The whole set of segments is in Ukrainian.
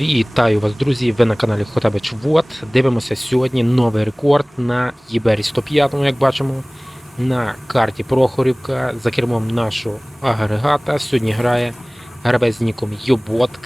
Вітаю вас, друзі! Ви на каналі Хотабич Вот. Дивимося сьогодні новий рекорд на Єбері 105, як бачимо, на карті Прохорівка за кермом нашого агрегата. Сьогодні грає гравець з ніком Йоботк.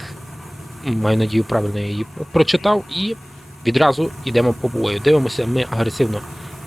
Маю надію, правильно я її прочитав. І відразу йдемо по бою. Дивимося, ми агресивно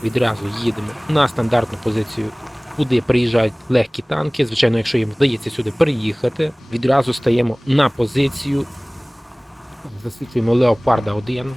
відразу їдемо на стандартну позицію. Куди приїжджають легкі танки. Звичайно, якщо їм вдається сюди приїхати, відразу стаємо на позицію засвітлюємо Леопарда 1.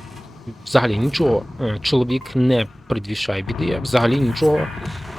Взагалі нічого. е, Чоловік не предвішає біди, взагалі нічого.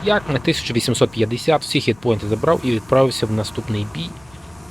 Як на 1850 всі хітпоінти забрав і відправився в наступний бій.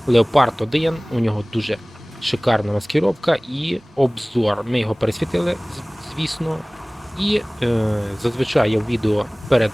Леопард 1, у нього дуже шикарна маскировка і обзор. Ми його пересвітили, звісно. І е, зазвичай я в відео перед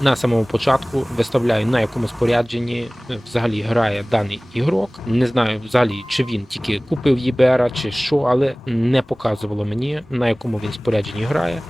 на самому початку виставляю на якому спорядженні е, взагалі грає даний ігрок. Не знаю взагалі, чи він тільки купив ЄБР, чи що, але не показувало мені на якому він спорядженні грає.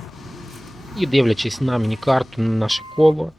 І дивлячись на міні-карту, на наше коло,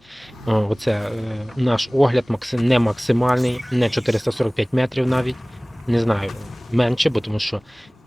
е, оце е, наш огляд не максимальний, не 445 метрів навіть. Не знаю, менше, бо тому що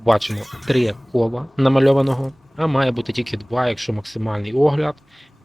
бачимо три кола намальованого, а має бути тільки два, якщо максимальний огляд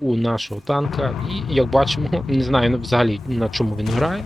у нашого танка. І як бачимо, не знаю взагалі на чому він грає.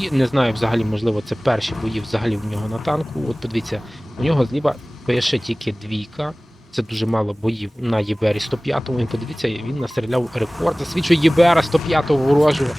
І не знаю взагалі, можливо, це перші бої взагалі в нього на танку. От подивіться, у нього зліва пише тільки двійка. Це дуже мало боїв на ЄБРі 105 Він подивіться, він настріляв рекорд. Засвідчує ЄБР 105 ворожого.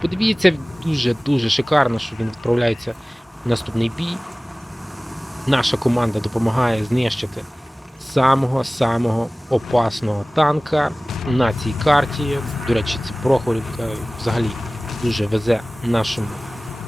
Подивіться, дуже-дуже шикарно, що він відправляється в наступний бій. Наша команда допомагає знищити самого-самого опасного танка на цій карті. До речі, це Прохорівка взагалі дуже везе нашому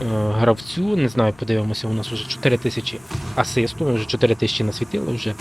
е, гравцю. Не знаю, подивимося, у нас вже 4 тисячі асисту, ми вже 4 тисячі насвітили вже.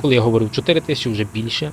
Коли я говорив 4 тисячі, вже більше.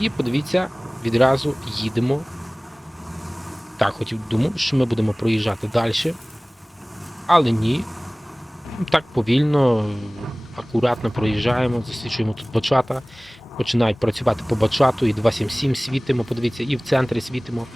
І подивіться, відразу їдемо. Так, хотів думав, що ми будемо проїжджати далі. Але ні. Так повільно, акуратно проїжджаємо, засвідчуємо тут бачата. Починають працювати по бачату, і 277 світимо, подивіться, і в центрі світимо,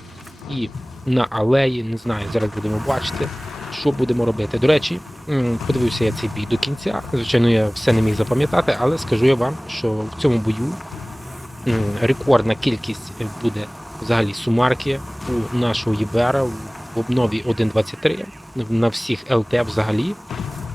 і на алеї. Не знаю, зараз будемо бачити, що будемо робити. До речі, подивився я цей бій до кінця. Звичайно, я все не міг запам'ятати, але скажу я вам, що в цьому бою рекордна кількість буде взагалі сумарки у нашого ЄБР в обнові 1.23 на всіх ЛТ взагалі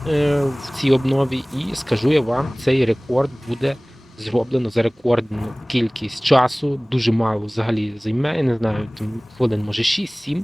е, в цій обнові. І скажу я вам, цей рекорд буде зроблено за рекордну кількість часу. Дуже мало взагалі займе. Я не знаю, там хвилин може 6-7.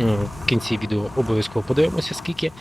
Е, В кінці відео обов'язково подивимося, скільки.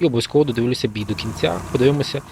І обов'язково додивлюся бій до кінця. Подивимося,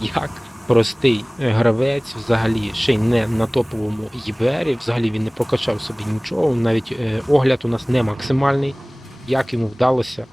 як простий гравець, взагалі ще й не на топовому ЄБРі, взагалі він не прокачав собі нічого, навіть е, огляд у нас не максимальний. Як йому вдалося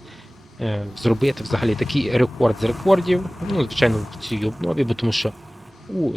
е, зробити взагалі такий рекорд з рекордів. Ну, звичайно, в цій обнові, бо тому що у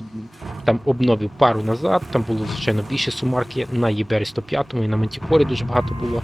там обнові пару назад, там було, звичайно, більше сумарки на ЄБРі 105 і на Мантікорі дуже багато було.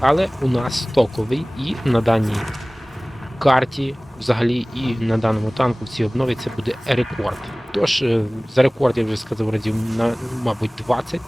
Але у нас стоковий і на даній карті, взагалі, і на даному танку в цій обнові це буде рекорд. Тож, е, за рекорд я вже сказав разів, на, мабуть, 20.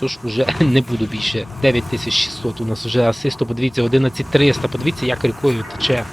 Тож вже не буду більше. 9600 у нас вже асисту. Подивіться, 11300. Подивіться, як рікою тече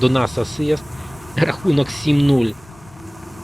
до нас асист. Рахунок 7-0.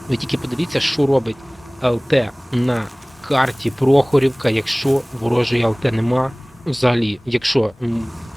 Ви тільки подивіться, що робить ЛТ на карті Прохорівка, якщо ворожої ЛТ нема. Взагалі, якщо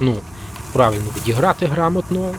ну, правильно відіграти грамотно,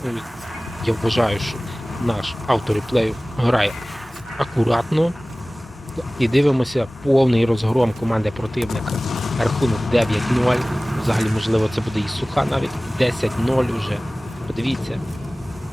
я вважаю, що наш автореплей грає акуратно. І дивимося повний розгром команди противника. Рахунок 9-0. Взагалі, можливо, це буде і суха навіть. 10-0 вже. Подивіться.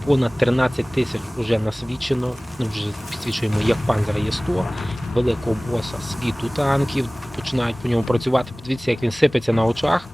Понад 13 тисяч вже насвічено. Ну, вже підсвічуємо як панзера є 100 великого боса світу танків. Починають по ньому працювати. Подивіться, як він сипеться на очах.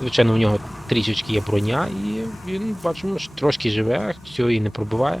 Звичайно, у нього трішечки є броня, і він бачимо, що трошки живе, всього і не пробиває.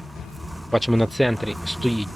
Бачимо на центрі стоїть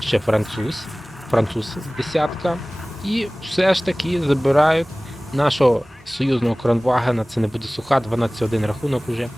ще француз француз з десятка. І все ж таки забирають нашого союзного кронвагена. Це не буде суха, 12-1 рахунок уже.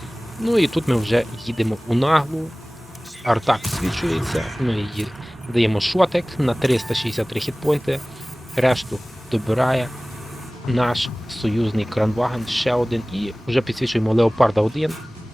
Ну і тут ми вже їдемо у наглу. Арта підсвічується. Ми її даємо шотик на 363 хітпойнти. Решту добирає наш союзний кранваген ще один. І вже підсвічуємо Леопарда 1.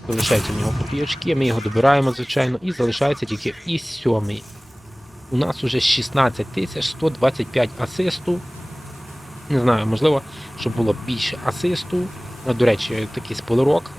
Залишається в нього копійочки, ми його добираємо, звичайно, і залишається тільки і сьомий у нас уже 16 тисяч 125 асисту. Не знаю, можливо, щоб було більше асисту. До речі, такий спойлерок.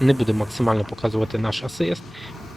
Не буде максимально показувати наш асист,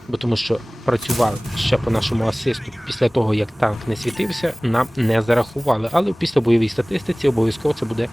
бо тому що працювали ще по нашому асисту після того, як танк не світився, нам не зарахували. Але після бойовій статистиці обов'язково це буде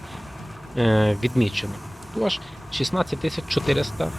е, відмічено. Тож 16400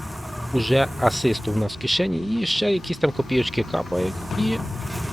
уже асисту в нас в кишені, і ще якісь там копійочки капають. І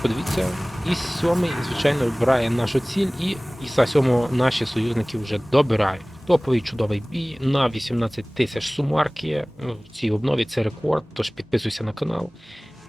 подивіться, і сьомий, звичайно, вибирає нашу ціль, і Іса сьомого наші союзники вже добирають. Топовий чудовий бій на 18 тисяч сумарки. В цій обнові це рекорд. Тож підписуйся на канал,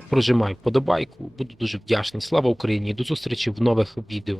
прожимай вподобайку. Буду дуже вдячний. Слава Україні! До зустрічі в нових відео.